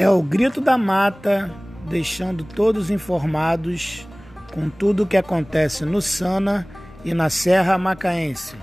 É o grito da mata, deixando todos informados com tudo o que acontece no Sana e na Serra Macaense.